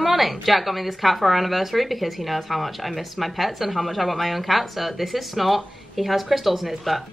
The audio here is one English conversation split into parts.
Good morning. Jack got me this cat for our anniversary because he knows how much I miss my pets and how much I want my own cat. So this is Snort. He has crystals in his butt.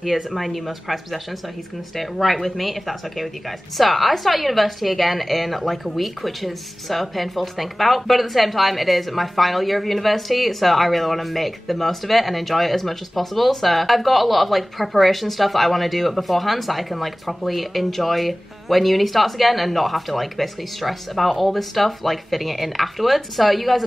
He is my new most prized possession, so he's gonna stay right with me if that's okay with you guys. So I start university again in like a week, which is so painful to think about. But at the same time, it is my final year of university, so I really wanna make the most of it and enjoy it as much as possible. So I've got a lot of like preparation stuff that I wanna do beforehand so I can like properly enjoy when uni starts again and not have to like basically stress about all this stuff, like fitting it in afterwards. So you guys are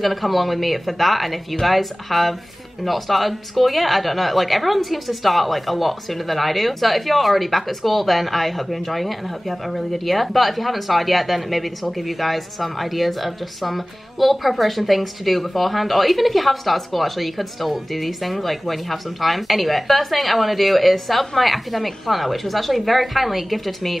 gonna come along with me for that. And if you guys have not started school yet. I don't know. Like everyone seems to start like a lot sooner than I do. So if you're already back at school, then I hope you're enjoying it and I hope you have a really good year. But if you haven't started yet, then maybe this will give you guys some ideas of just some little preparation things to do beforehand. Or even if you have started school, actually, you could still do these things like when you have some time. Anyway, first thing I want to do is set up my academic planner, which was actually very kindly gifted to me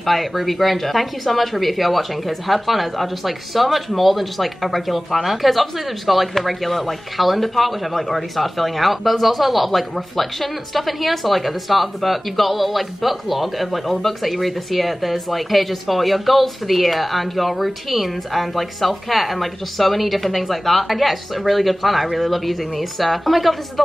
by Ruby Granger. Thank you so much, Ruby, if you're watching, because her planners are just like so much more than just like a regular planner. Because obviously they've just got like the regular like calendar part, which I've like already started filling out. But there's also a lot of like reflection stuff in here. So like at the start of the book, you've got a little like book log of like all the books that you read this year. There's like pages for your goals for the year and your routines and like self-care and like just so many different things like that. And yeah, it's just a really good planner. I really love using these. So, oh my god, this is the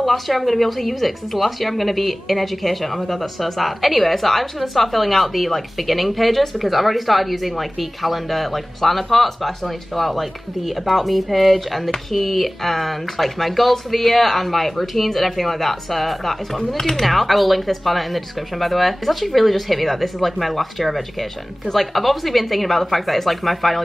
last year I'm gonna be able to use it. This is the last year I'm gonna be in education. Oh my god, that's so sad. Anyway, so I'm just gonna start filling out the like beginning pages because I've already started using like the calendar like planner parts, but I still need to fill out like the about me page and the key and like my goals for the year and my routines and everything like that. So that is what I'm gonna do now. I will link this planner in the description by the way. It's actually really just hit me that this is like my last year of education. Because like I've obviously been thinking about the fact that it's like my final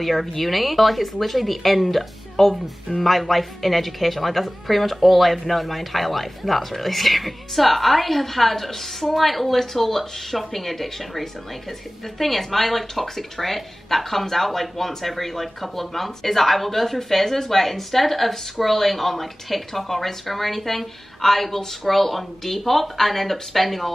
year of uni, but like it's literally the end of my life in education. Like that's pretty much all I've known my entire life. That's really scary. So I have had a slight little shopping addiction recently because the thing is my like toxic trait that comes out like once every like couple of months is that I will go through phases where instead of scrolling on like TikTok or Instagram or anything, I will scroll on Depop and end up spending all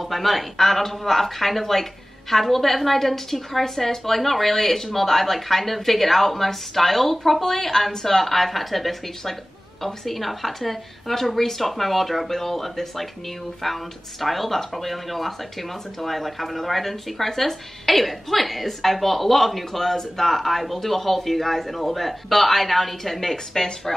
of my money. And on top of that, I've kind of like had a little bit of an identity crisis, but like not really. It's just more that I've like kind of figured out my style properly. And so I've had to basically just like obviously you know I've had to I've had to restock my wardrobe with all of this like new found style that's probably only gonna last like two months until I like have another identity crisis. Anyway the point is I bought a lot of new clothes that I will do a haul for you guys in a little bit but I now need to make space for it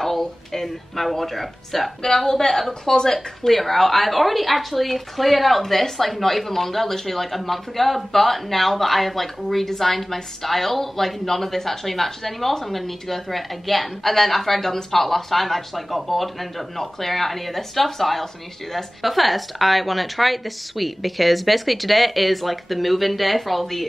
all in my wardrobe. So I'm gonna have a little bit of a closet clear out. I've already actually cleared out this like not even longer literally like a month ago but now that I have like redesigned my style like none of this actually matches anymore so I'm gonna need to go through it again. And then after I'd done this part last time I just like got bored and ended up not clearing out any of this stuff so I also need to do this. But first I want to try this sweet because basically today is like the move-in day for all the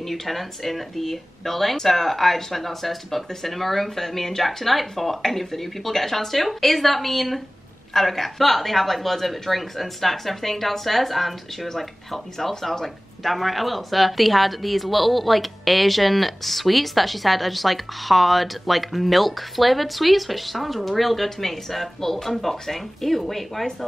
new tenants in the building. So I just went downstairs to book the cinema room for me and Jack tonight before any of the new people get a chance to. Is that mean I don't care. But they have like loads of drinks and snacks and everything downstairs and she was like, help yourself. So I was like, damn right I will. So they had these little like Asian sweets that she said are just like hard like milk flavored sweets, which sounds real good to me. So little unboxing. Ew, wait, why is there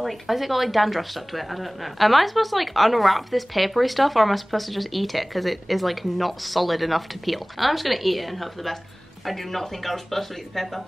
like, why is it got like dandruff stuck to it? I don't know. Am I supposed to like unwrap this papery stuff or am I supposed to just eat it? Because it is like not solid enough to peel. I'm just gonna eat it and hope for the best. I do not think I was supposed to eat the paper.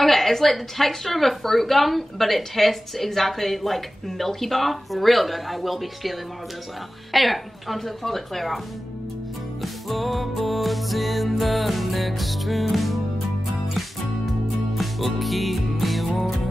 Okay, it's like the texture of a fruit gum, but it tastes exactly like Milky Bar. Real good. I will be stealing more of those now. Anyway, onto the closet clear out. The floorboards in the next room will keep me warm.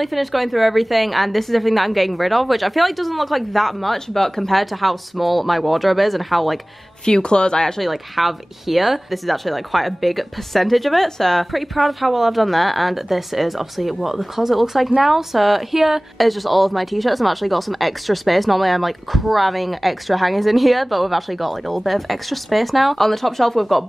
Finally finished going through everything and this is everything that I'm getting rid of, which I feel like doesn't look like that much, but compared to how small my wardrobe is and how like few clothes I actually like have here, this is actually like quite a big percentage of it. So pretty proud of how well I've done there. And this is obviously what the closet looks like now. So here is just all of my t-shirts. I've actually got some extra space. Normally I'm like cramming extra hangers in here, but we've actually got like a little bit of extra space now. On the top shelf, we've got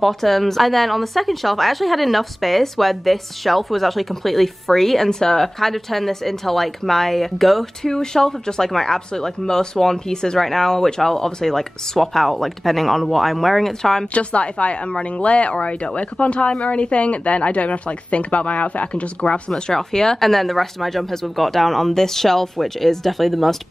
bottoms. And then on the second shelf, I actually had enough space where this shelf was actually completely free. And so kind of turned turn this into like my go-to shelf of just like my absolute like most worn pieces right now, which I'll obviously like swap out like depending on what I'm wearing at the time. Just that if I am running late or I don't wake up on time or anything, then I don't have to like think about my outfit. I can just grab something straight off here. And then the rest of my jumpers we've got down on this shelf, which is definitely the most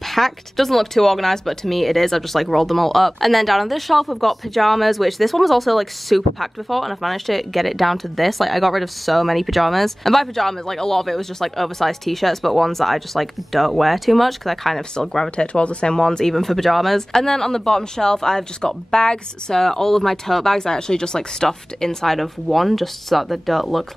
packed. Doesn't look too organized, but to me it is. I've just like rolled them all up. And then down on this shelf, we've got pajamas, which this one was also like super packed before and I've managed to get it down to this. Like I got rid of so many pajamas. And by pajamas, like a lot of it was just like oversized t-shirts, but ones that I just like don't wear too much because I kind of still gravitate towards the same ones even for pajamas. And then on the bottom shelf, I've just got bags. So all of my tote bags I actually just like stuffed inside of one just so that they don't look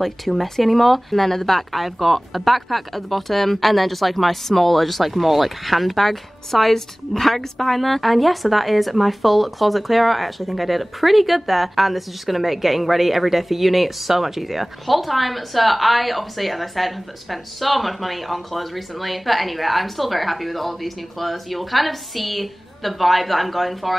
like too messy anymore. And then at the back, I've got a backpack at the bottom and then just like my smaller, just like more like handbag sized bags behind there. And yeah, so that is my full closet clear out. I actually think I did pretty good there. And this is just gonna make getting ready every day for uni so much easier. Whole time, so I obviously, as I said, have spent so much money on clothes recently. But anyway, I'm still very happy with all of these new clothes. You'll kind of see the vibe that I'm going for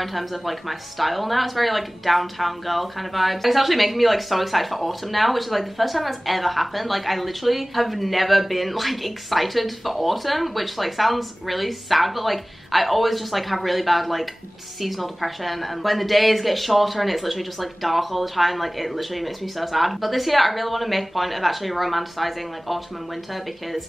in terms of like my style now. It's very like downtown girl kind of vibes. It's actually making me like so excited for autumn now, which is like the first time that's ever happened. Like I literally have never been like excited for autumn, which like sounds really sad, but like I always just like have really bad like seasonal depression and when the days get shorter and it's literally just like dark all the time like it literally makes me so sad. But this year I really want to make a point of actually romanticizing like autumn and winter because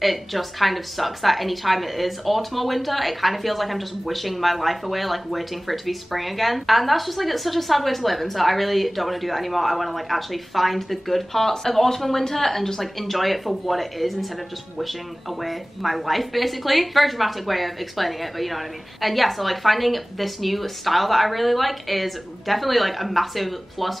it just kind of sucks that anytime it is autumn or winter it kind of feels like I'm just wishing my life away like waiting for it to be spring again. And that's just like it's such a sad way to live and so I really don't want to do that anymore. I want to like actually find the good parts of autumn and winter and just like enjoy it for what it is instead of just wishing away my life basically. Very dramatic way of explaining it but you know what I mean? And yeah so like finding this new style that I really like is definitely like a massive plus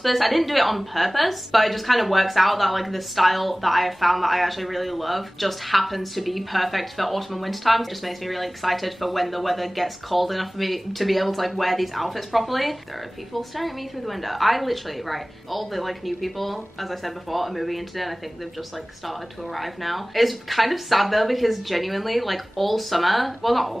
for this. I didn't do it on purpose but it just kind of works out that like the style that I have found that I actually really love just happens to be perfect for autumn and winter times. It just makes me really excited for when the weather gets cold enough for me to be able to like wear these outfits properly. There are people staring at me through the window. I literally right all the like new people as I said before are moving in today and I think they've just like started to arrive now. It's kind of sad though because genuinely like all summer well not all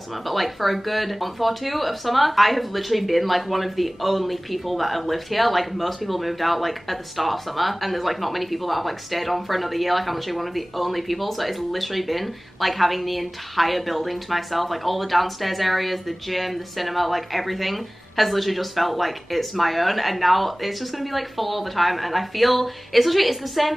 summer but like for a good month or two of summer. I have literally been like one of the only people that have lived here. Like most people moved out like at the start of summer and there's like not many people that have like stayed on for another year. Like I'm literally one of the only people. So it's literally been like having the entire building to myself. Like all the downstairs areas the gym the cinema like everything has literally just felt like it's my own and now it's just gonna be like full all the time and I feel it's literally it's the same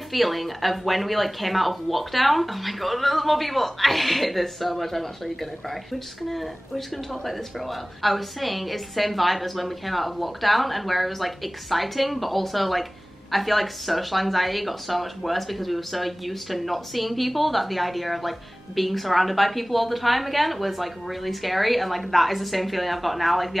feeling of when we like came out of lockdown. Oh my god there's more people. I hate this so much I'm actually gonna cry. We're just gonna we're just gonna talk like this for a while. I was saying it's the same vibe as when we came out of lockdown and where it was like exciting but also like I feel like social anxiety got so much worse because we were so used to not seeing people that the idea of like being surrounded by people all the time again was like really scary and like that is the same feeling I've got now. Like the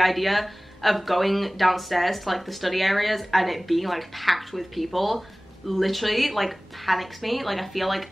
idea of going downstairs to like the study areas and it being like packed with people literally like panics me. Like I feel like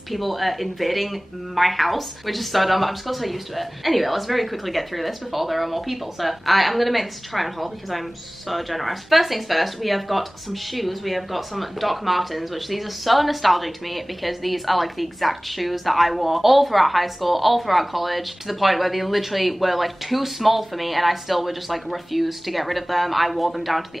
people are invading my house, which is so dumb, I'm just got so used to it. Anyway, let's very quickly get through this before there are more people. So I am gonna make this a try on haul because I'm so generous. First things first, we have got some shoes. We have got some Doc Martens, which these are so nostalgic to me because these are like the exact shoes that I wore all throughout high school, all throughout college, to the point where they literally were like too small for me and I still would just like refuse to get rid of them. I wore them down to the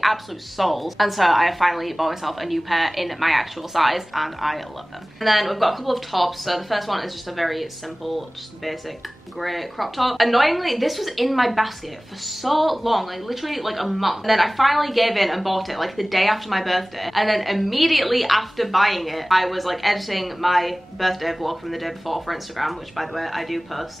absolute soles. And so I finally bought myself a new pair in my actual size and I love them. And then we've got got a couple of tops. So the first one is just a very simple, just basic grey crop top. Annoyingly, this was in my basket for so long, like literally like a month. And then I finally gave in and bought it like the day after my birthday. And then immediately after buying it, I was like editing my birthday vlog from the day before for Instagram, which by the way, I do post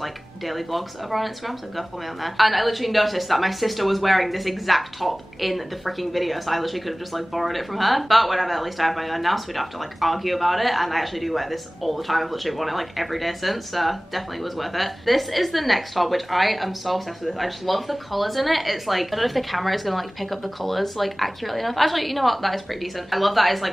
like daily vlogs over on Instagram, so go follow me on there. And I literally noticed that my sister was wearing this exact top in the freaking video, so I literally could have just like borrowed it from her. But whatever, at least I have my own now, so we don't have to like argue about it. And I actually do wear this all the time. I've literally worn it like every day since, so definitely was worth it. This is the next top, which I am so obsessed with. I just love the colors in it. It's like, I don't know if the camera is gonna like pick up the colors like accurately enough. Actually, you know what? That is pretty decent. I love that it's like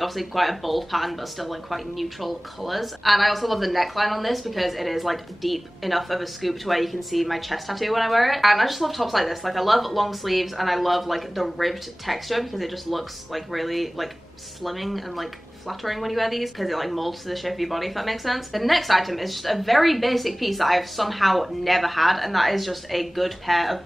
obviously quite a bold pattern, but still like quite neutral colors. And I also love the neckline on this because it is like deep enough of a scoop to where you can see my chest tattoo when I wear it. And I just love tops like this. Like I love long sleeves and I love like the ribbed texture because it just looks like really like slimming and like flattering when you wear these because it like molds to the shape of your body if that makes sense. The next item is just a very basic piece that I've somehow never had and that is just a good pair of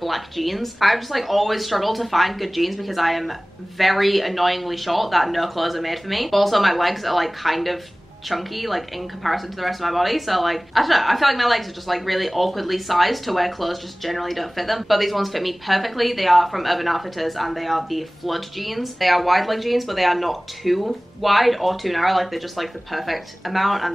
black jeans. I've just like always struggled to find good jeans because I am very annoyingly short that no clothes are made for me. Also my legs are like kind of chunky like in comparison to the rest of my body. So like I don't know I feel like my legs are just like really awkwardly sized to wear clothes just generally don't fit them. But these ones fit me perfectly. They are from Urban Outfitters and they are the flood jeans. They are wide leg jeans but they are not too wide or too narrow. Like they're just like the perfect amount and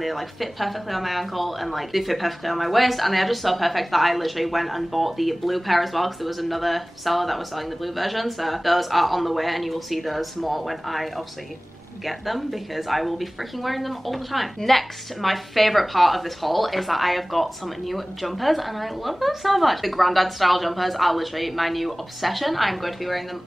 they like fit perfectly on my ankle and like they fit perfectly on my waist. And they are just so perfect that I literally went and bought the blue pair as well because there was another seller that was selling the blue version. So those are on the way and you will see those more when I obviously get them because I will be freaking wearing them all the time. Next, my favorite part of this haul is that I have got some new jumpers and I love them so much. The granddad style jumpers are literally my new obsession. I'm going to be wearing them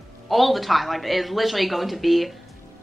all the time. Like it is literally going to be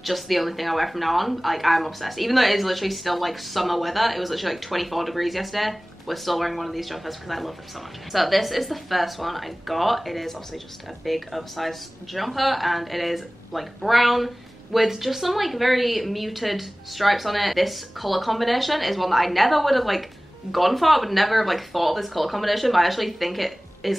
just the only thing I wear from now on. Like I'm obsessed. Even though it is literally still like summer weather, it was literally like 24 degrees yesterday. We're still wearing one of these jumpers because I love them so much. So this is the first one I got. It is obviously just a big oversized jumper and it is like brown with just some like very muted stripes on it. This color combination is one that I never would have like gone for. I would never have like thought of this color combination, but I actually think it is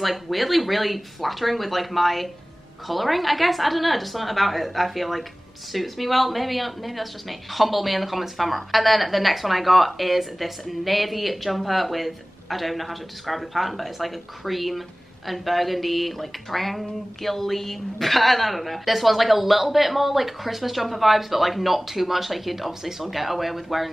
like weirdly really flattering with like my coloring, I guess. I don't know, just something about it I feel like suits me well. Maybe uh, maybe that's just me. Humble me in the comments if I'm wrong. And then the next one I got is this navy jumper with, I don't know how to describe the pattern, but it's like a cream and burgundy, like triangularly, I don't know. This one's like a little bit more like Christmas jumper vibes, but like not too much. Like you'd obviously still get away with wearing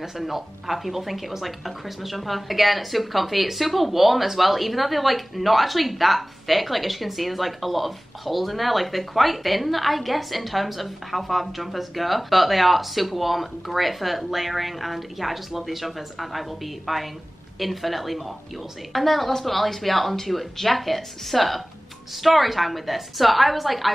this and not have people think it was like a Christmas jumper. Again, super comfy, super warm as well, even though they're like not actually that thick. Like as you can see, there's like a lot of holes in there. Like they're quite thin, I guess, in terms of how far jumpers go, but they are super warm, great for layering. And yeah, I just love these jumpers and I will be buying infinitely more, you will see. And then last but not least, we are onto jackets. So, story time with this. So I was like, I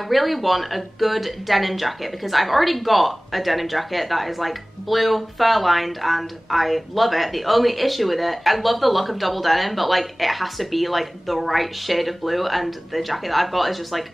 really want a good denim jacket because I've already got a denim jacket that is like blue, fur lined, and I love it. The only issue with it, I love the look of double denim, but like it has to be like the right shade of blue and the jacket that I've got is just like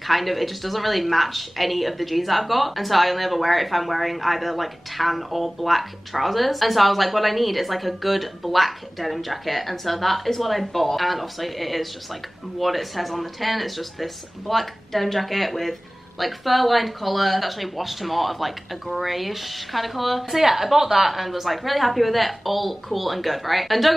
kind of, it just doesn't really match any of the jeans that I've got. And so I only ever wear it if I'm wearing either like tan or black trousers. And so I was like, what I need is like a good black denim jacket. And so that is what I bought. And obviously it is just like what it says on the tin. It's just this black denim jacket with like fur lined collar. Actually washed him out of like a grayish kind of color so yeah i bought that and was like really happy with it. All cool and good right? And don't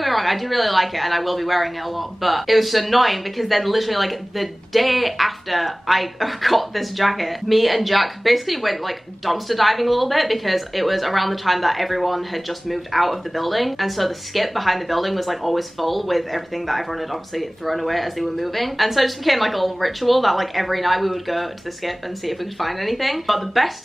get me wrong i do really like it and i will be wearing it a lot but it was just annoying because then literally like the day after i got this jacket me and jack basically went like dumpster diving a little bit because it was around the time that everyone had just moved out of the building. And so the skip behind the building was like always full with everything that everyone had obviously thrown away as they were moving. And so it just became like a little ritual that like every night we would go to the skip and see if we could find anything. But the best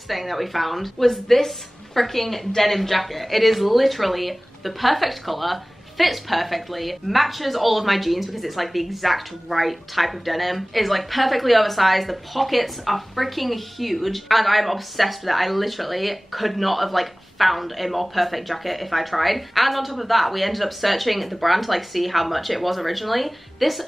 thing that we found was this freaking denim jacket. It is literally the perfect color fits perfectly, matches all of my jeans because it's like the exact right type of denim, is like perfectly oversized, the pockets are freaking huge, and I'm obsessed with it. I literally could not have like found a more perfect jacket if I tried. And on top of that, we ended up searching the brand to like see how much it was originally. This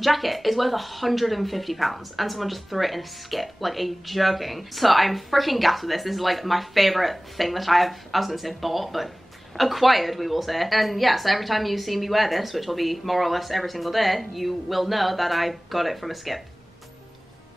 jacket is worth 150 pounds and someone just threw it in a skip. Like, a jerking. So I'm freaking gassed with this. This is like my favorite thing that I've, I was gonna say bought, but acquired we will say and yes yeah, so every time you see me wear this which will be more or less every single day you will know that I got it from a skip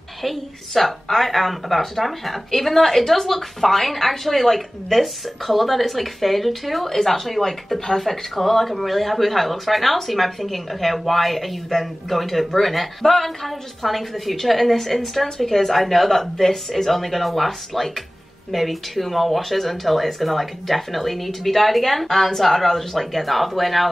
Hey, so I am about to dye my hair. Even though it does look fine, actually, like, this colour that it's, like, faded to is actually, like, the perfect colour. Like, I'm really happy with how it looks right now. So you might be thinking, okay, why are you then going to ruin it? But I'm kind of just planning for the future in this instance because I know that this is only going to last, like, maybe two more washes until it's gonna like definitely need to be dyed again and so I'd rather just like get that out of the way now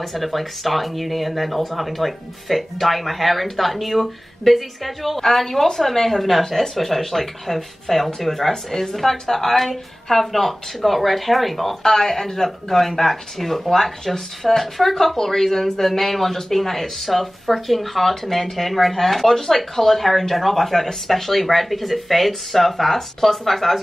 instead of like starting uni and then also having to like fit dyeing my hair into that new busy schedule and you also may have noticed which I just like have failed to address is the fact that I have not got red hair anymore. I ended up going back to black just for, for a couple reasons. The main one just being that it's so freaking hard to maintain red hair or just like coloured hair in general but I feel like especially red because it fades so fast. Plus the fact that I was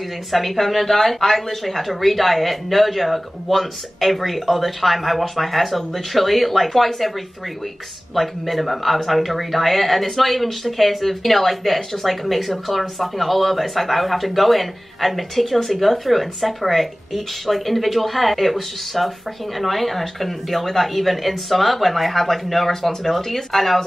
using semi-permanent dye. I literally had to re-dye it, no joke, once every other time I wash my hair. So literally like twice every three weeks, like minimum, I was having to re-dye it. And it's not even just a case of, you know, like this, just like mixing up colour and slapping it all over. It's like I would have to go in and meticulously go through and separate each like individual hair. It was just so freaking annoying and I just couldn't deal with that even in summer when I had like no responsibilities. And I was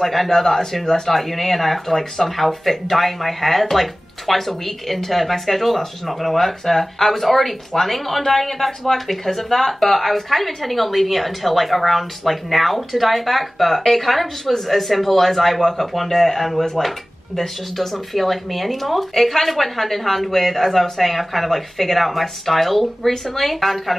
like, I know that as soon as I start uni and I have to like somehow fit dyeing my hair like twice a week into my schedule. That's just not gonna work. So I was already planning on dyeing it back to black because of that, but I was kind of intending on leaving it until like around like now to dye it back. But it kind of just was as simple as I woke up one day and was like, this just doesn't feel like me anymore. It kind of went hand in hand with, as I was saying, I've kind of like figured out my style recently and kind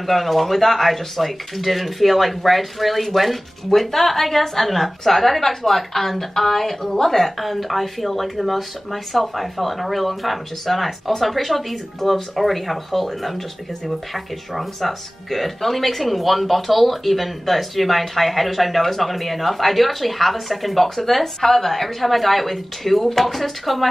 of going along with that, I just like didn't feel like red really went with that, I guess. I don't know. So I dyed it back to black and I love it and I feel like the most myself I felt in a real long time, which is so nice. Also, I'm pretty sure these gloves already have a hole in them just because they were packaged wrong, so that's good. I'm only mixing one bottle, even though it's to do my entire head, which I know is not going to be enough. I do actually have a second box of this. However, every time I dye it with two boxes to cover my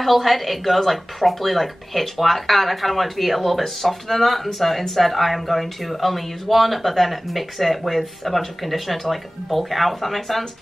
whole head, it goes like properly like pitch black. And I kind of want it to be a little bit softer than that. And so instead I am going to only use one, but then mix it with a bunch of conditioner to like bulk it out, if that makes sense.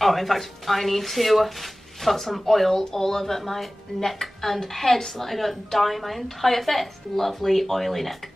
Oh, in fact, I need to put some oil all over my neck and head so that I don't dye my entire face. Lovely oily neck.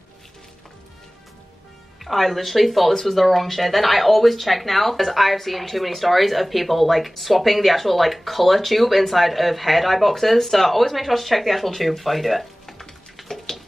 I literally thought this was the wrong shade then. I always check now because I've seen too many stories of people like swapping the actual like color tube inside of hair dye boxes. So always make sure to check the actual tube before you do it.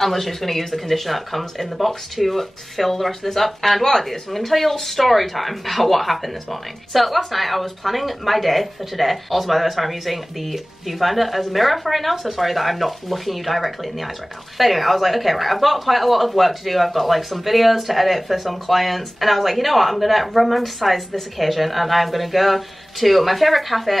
I'm literally just going to use the conditioner that comes in the box to fill the rest of this up. And while I do this, I'm going to tell you a little story time about what happened this morning. So last night I was planning my day for today. Also, by the way, sorry, I'm using the viewfinder as a mirror for right now. So sorry that I'm not looking you directly in the eyes right now. But anyway, I was like, okay, right, I've got quite a lot of work to do. I've got like some videos to edit for some clients. And I was like, you know what, I'm going to romanticize this occasion and I'm going to go to my favorite cafe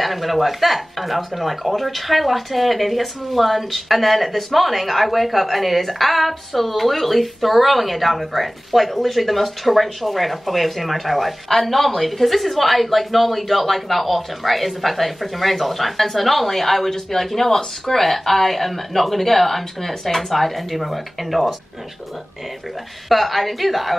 and I'm gonna work there. And I was gonna like order a chai latte, maybe get some lunch. And then this morning I wake up and it is absolutely throwing it down with rain. Like literally the most torrential rain I've probably ever seen in my entire life. And normally, because this is what I like normally don't like about autumn, right, is the fact that it freaking rains all the time. And so normally I would just be like, you know what, screw it. I am not gonna go. I'm just gonna stay inside and do my work indoors. I just got that everywhere. But I didn't do that. I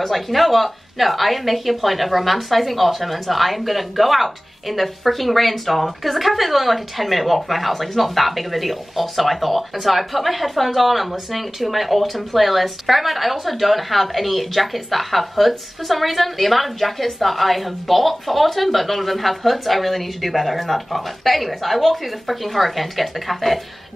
was like, you know what? No, I am making a point of romanticizing autumn and so I am gonna go out in the freaking rainstorm because the cafe is only like a 10 minute walk from my house like it's not that big of a deal or so I thought. And so I put my headphones on I'm listening to my autumn playlist. Bear in mind I also don't have any jackets that have hoods for some reason. The amount of jackets that I have bought for autumn but none of them have hoods I really need to do better in that department. But anyway so I walk through the freaking hurricane to get to the cafe.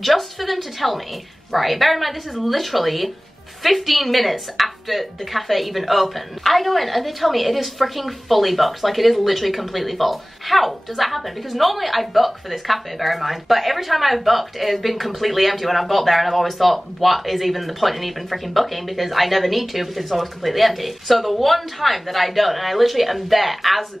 Just for them to tell me right bear in mind this is literally 15 minutes after the cafe even opened. I go in and they tell me it is freaking fully booked. Like it is literally completely full. How does that happen? Because normally I book for this cafe, bear in mind. But every time I've booked, it has been completely empty when I've got there and I've always thought, what is even the point in even freaking booking? Because I never need to because it's always completely empty. So the one time that I don't, and I literally am there as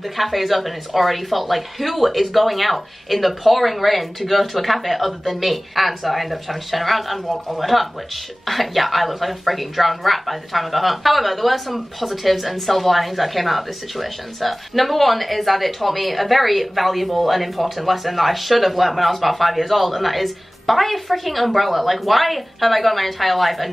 the cafe is open, it's already full. Like who is going out in the pouring rain to go to a cafe other than me? And so I end up having to turn around and walk all the way home, which yeah, I look like a freaking drowned rat by the time I got home. However, there were some positives and silver linings that came out of this situation. So number one is that it taught me a very valuable and important lesson that I should have learned when I was about five years old, and that is buy a freaking umbrella. Like, why have I gone my entire life and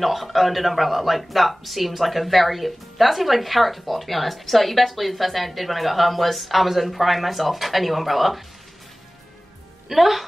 not owned an umbrella? Like, that seems like a very, that seems like a character flaw, to be honest. So you best believe the first thing I did when I got home was Amazon Prime myself a new umbrella. No,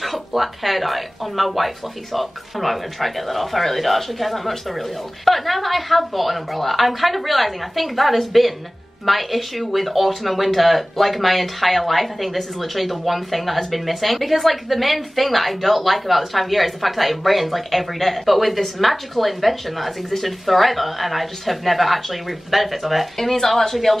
got black hair dye on my white fluffy sock. I'm not even gonna try to get that off. I really don't actually care that much. They're really old. But now that I have bought an umbrella, I'm kind of realizing I think that has been my issue with autumn and winter like my entire life. I think this is literally the one thing that has been missing because like the main thing that I don't like about this time of year is the fact that it rains like every day. But with this magical invention that has existed forever and I just have never actually reaped the benefits of it, it means I'll actually be able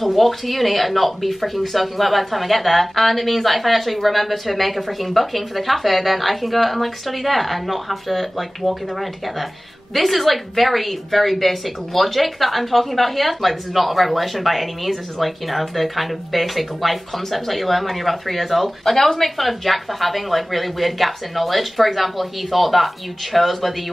to walk to uni and not be freaking soaking wet by the time I get there. And it means that if I actually remember to make a freaking booking for the cafe, then I can go and like study there and not have to like walk in the rain to get there. This is like very, very basic logic that I'm talking about here. Like this is not a revelation by any means. This is like, you know, the kind of basic life concepts that you learn when you're about three years old. Like I always make fun of Jack for having like really weird gaps in knowledge. For example, he thought that you chose whether you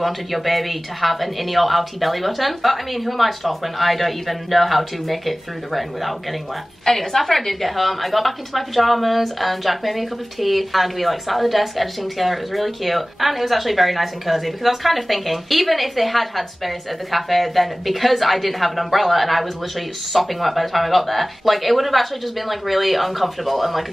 wanted your baby to have an innie or outie belly button. But I mean, who am I to talk when I don't even know how to make it through the rain without getting wet? Anyways, after I did get home, I got back into my pajamas and Jack made me a cup of tea and we like sat at the desk editing together. It was really cute and it was actually very nice and cozy because I was kind of thinking, even if they had had space at the cafe, then because I didn't have an umbrella and I was literally sopping wet by the time I got there, like it would have actually just been like really uncomfortable and like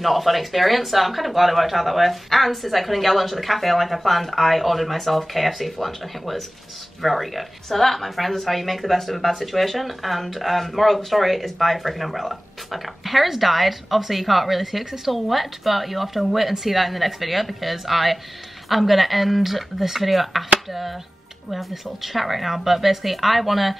not a fun experience. So I'm kind of glad it worked out that way. And since I couldn't get lunch at the cafe like I planned, I ordered myself KFC for lunch and it was very good. So that, my friends, is how you make the best of a bad situation. And um, moral of the story is buy a freaking umbrella. Okay. Hair is dyed. Obviously you can't really see it because it's still wet, but you'll have to wait and see that in the next video because I'm gonna end this video after we have this little chat right now but basically I want to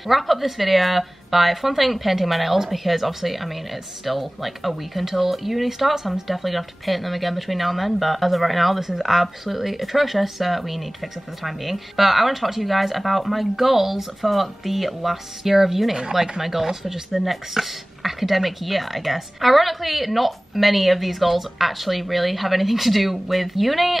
wrap up this video by one thing painting my nails because obviously I mean it's still like a week until uni starts so I'm definitely gonna have to paint them again between now and then but as of right now this is absolutely atrocious so we need to fix it for the time being. But I want to talk to you guys about my goals for the last year of uni like my goals for just the next academic year, I guess. Ironically, not many of these goals actually really have anything to do with uni,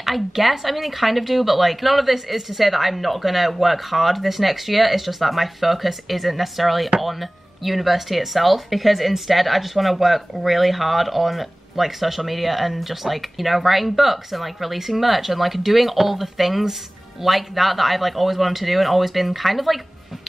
I guess. I mean, they kind of do, but like, none of this is to say that I'm not gonna work hard this next year. It's just that my focus isn't necessarily on university itself because instead I just want to work really hard on like social media and just like, you know, writing books and like releasing merch and like doing all the things like that that I've like always wanted to do and always been kind of like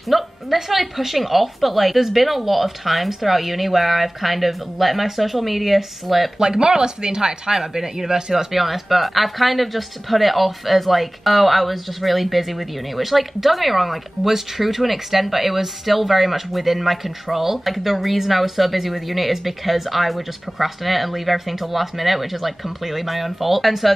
not necessarily pushing off, but like there's been a lot of times throughout uni where I've kind of let my social media slip, like more or less for the entire time I've been at university, let's be honest, but I've kind of just put it off as like, oh, I was just really busy with uni, which like, don't get me wrong, like was true to an extent, but it was still very much within my control. Like the reason I was so busy with uni is because I would just procrastinate and leave everything till the last minute, which is like completely my own fault. And so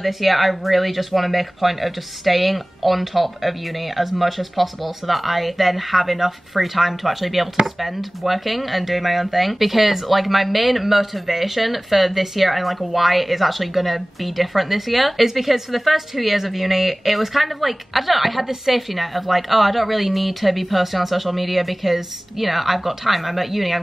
this year I really just want to make a point of just staying on top of uni as much as possible so that I then have enough free time to actually be able to spend working and doing my own thing. Because like my main motivation for this year and like why it's actually gonna be different this year is because for the first two years of uni it was kind of like I don't know I had this safety net of like oh I don't really need to be posting on social media because you know I've got time. I'm at uni. I'm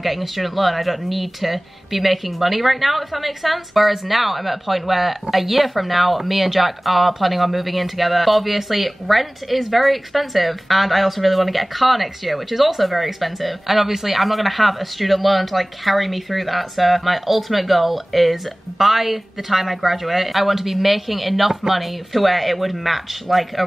getting a student loan. I don't need to be making money right now if that makes sense. Whereas now I'm at a point where a year from now me and Jack are planning on moving in together. But obviously rent is very expensive and I also really want to get a car next year which is also very expensive. And obviously I'm not gonna have a student loan to like carry me through that. So my ultimate goal is by the time I graduate, I want to be making enough money to where it would match like a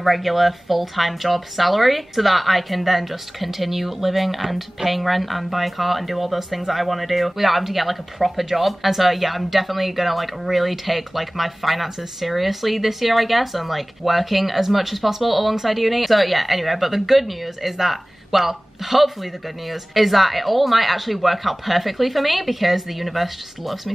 regular full-time job salary so that I can then just continue living and paying rent and buy a car and do all those things that I want to do without having to get like a proper job. And so yeah, I'm definitely gonna like really take like my finances seriously this year, I guess, and like working as much as possible alongside uni. So yeah, anyway, but the good news is that well, hopefully the good news is that it all might actually work out perfectly for me because the universe just loves me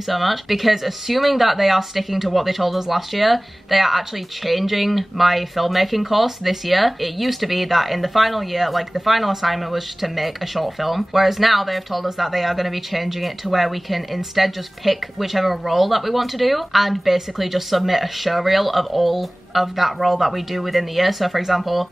so much. Because assuming that they are sticking to what they told us last year they are actually changing my filmmaking course this year. It used to be that in the final year like the final assignment was to make a short film whereas now they have told us that they are going to be changing it to where we can instead just pick whichever role that we want to do and basically just submit a show reel of all of that role that we do within the year. So for example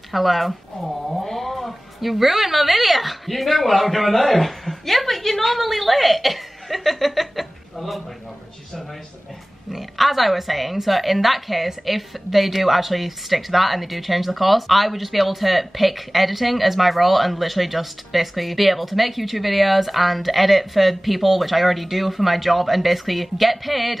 Hello. Aww. You ruined my video. You know what I'm coming home. Yeah, but you're normally lit. I love my girlfriend. She's so nice to me. Yeah, as I was saying, so in that case, if they do actually stick to that and they do change the course, I would just be able to pick editing as my role and literally just basically be able to make YouTube videos and edit for people, which I already do for my job, and basically get paid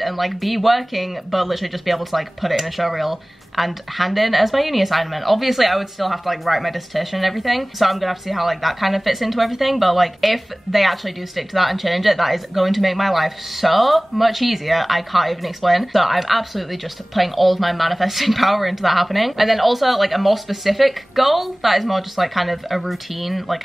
and like be working, but literally just be able to like put it in a show reel and hand in as my uni assignment. Obviously, I would still have to like write my dissertation and everything, so I'm gonna have to see how like that kind of fits into everything, but like if they actually do stick to that and change it, that is going to make my life so much easier, I can't even explain. So I'm absolutely just putting all of my manifesting power into that happening. And then also like a more specific goal that is more just like kind of a routine like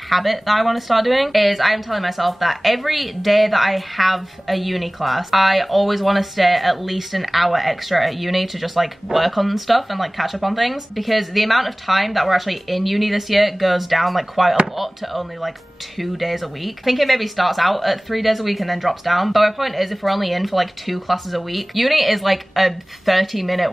habit that I want to start doing is I'm telling myself that every day that I have a uni class, I always want to stay at least an hour extra at uni to just like work on stuff stuff and like catch up on things because the amount of time that we're actually in uni this year goes down like quite a lot to only like two days a week. I think it maybe starts out at three days a week and then drops down. But my point is if we're only in for like two classes a week, uni is like a 30 minute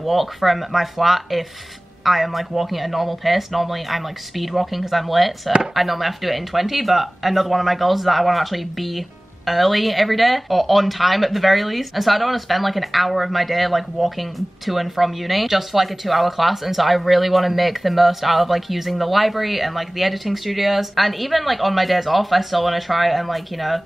walk from my flat if I am like walking at a normal pace. Normally I'm like speed walking because I'm late, so I normally have to do it in 20, but another one of my goals is that I want to actually be early every day or on time at the very least. And so I don't want to spend like an hour of my day like walking to and from uni just for like a two hour class. And so I really want to make the most out of like using the library and like the editing studios. And even like on my days off I still want to try and like you know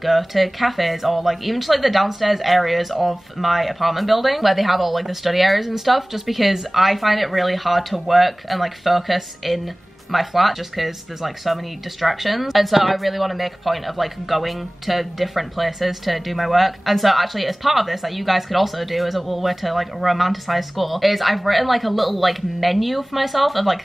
go to cafes or like even just like the downstairs areas of my apartment building where they have all like the study areas and stuff just because I find it really hard to work and like focus in my flat just because there's like so many distractions. And so I really want to make a point of like going to different places to do my work. And so actually as part of this that you guys could also do as a little way to like romanticize school is I've written like a little like menu for myself of like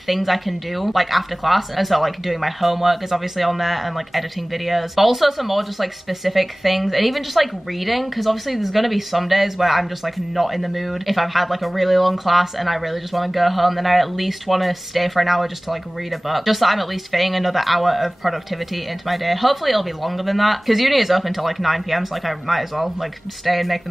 things I can do like after class. And so like doing my homework is obviously on there and like editing videos. But also some more just like specific things and even just like reading because obviously there's gonna be some days where I'm just like not in the mood. If I've had like a really long class and I really just want to go home then I at least want to stay for an hour just to like read a book. Just so I'm at least fitting another hour of productivity into my day. Hopefully it'll be longer than that because uni is open till like 9 p.m. so like I might as well like stay and make the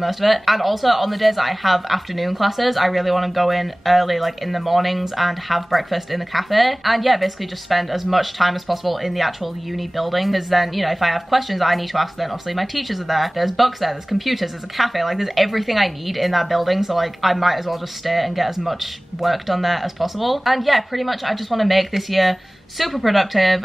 most of it. And also on the days that I have afternoon classes I really want to go in early like in the mornings and have breakfast in the cafe. And yeah basically just spend as much time as possible in the actual uni building because then you know if I have questions I need to ask then obviously my teachers are there. There's books there, there's computers, there's a cafe like there's everything I need in that building so like I might as well just stay and get as much work done there as possible. And yeah pretty much I just want to make this year super productive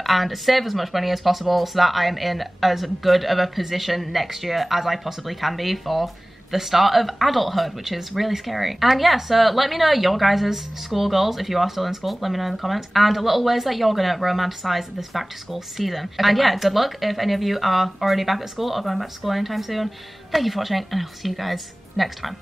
and save as much money as possible so that I am in as good of a position next year as I possibly can be for the start of adulthood, which is really scary. And yeah, so let me know your guys' school goals if you are still in school. Let me know in the comments. And a little ways that you're gonna romanticize this back to school season. Okay, and yeah, good luck if any of you are already back at school or going back to school anytime soon. Thank you for watching and I'll see you guys next time.